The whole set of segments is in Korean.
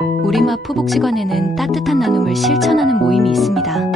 우리마 포복지관에는 따뜻한 나눔을 실천하는 모임이 있습니다.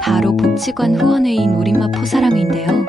바로 복지관 후원회인 우리마 포사랑회인데요.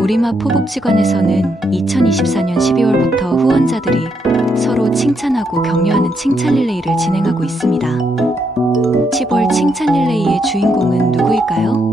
우리마 포복지관에서는 2024년 12월부터 후원자들이 서로 칭찬하고 격려하는 칭찬 릴레이를 진행하고 있습니다. 10월 칭찬 릴레이의 주인공은 누구일까요?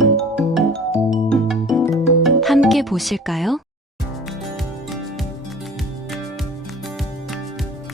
함께 보실까요?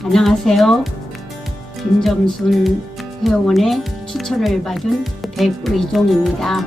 안녕하세요. 김점순 회원의 추천을 받은 백의종입니다.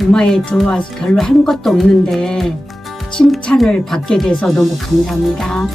음마에 들어와서 별로 한 것도 없는데 칭찬을 받게 돼서 너무 감사합니다.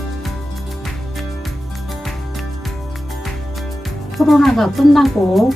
코로나가 끝나고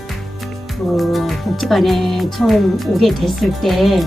그 복지관에 처음 오게 됐을 때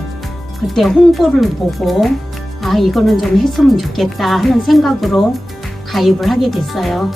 그때 홍보를 보고 아, 이거는 좀 했으면 좋겠다 하는 생각으로 가입을 하게 됐어요.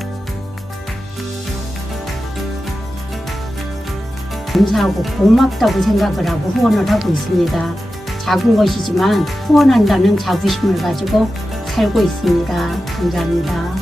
감사하고 고맙다고 생각을 하고 후원을 하고 있습니다. 작은 것이지만 후원한다는 자부심을 가지고 살고 있습니다. 감사합니다.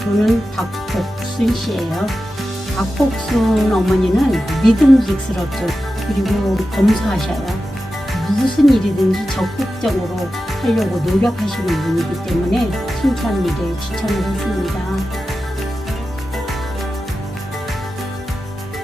저는 박복순 씨예요. 박복순 어머니는 믿음직스럽죠. 그리고 검소하셔요. 무슨 일이든지 적극적으로 하려고 노력하시는 분이기 때문에 칭찬 일에 추천을 했습니다.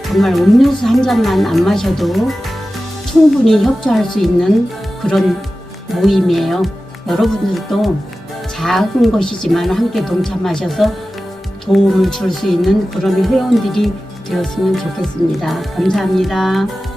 정말 음료수 한 잔만 안 마셔도 충분히 협조할 수 있는 그런 모임이에요. 여러분들도 작은 것이지만 함께 동참하셔서 도움을 줄 수 있는 그런 회원들이 되었으면 좋겠습니다. 감사합니다.